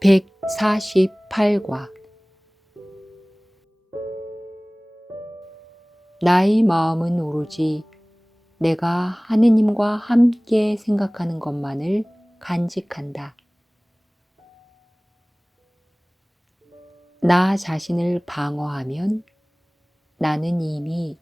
148과 나의 마음은 오로지 내가 하느님과 함께 생각하는 것만을 간직한다. 나 자신을 방어하면 나는 이미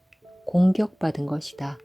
공격받은 것이다.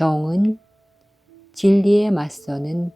병은 진리에 맞서는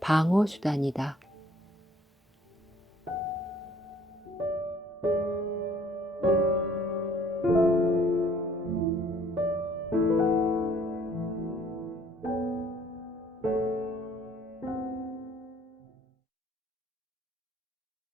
방어 수단이다.